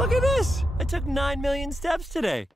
Look at this! I took 9 million steps today.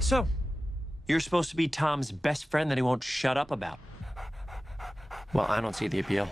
So, you're supposed to be Tom's best friend that he won't shut up about. Well, I don't see the appeal.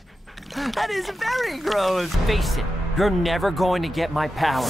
That is very gross. Face it, you're never going to get my power.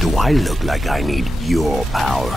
Do I look like I need your power?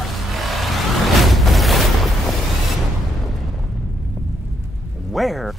Where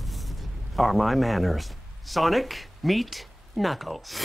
are my manners? Sonic, meet Knuckles.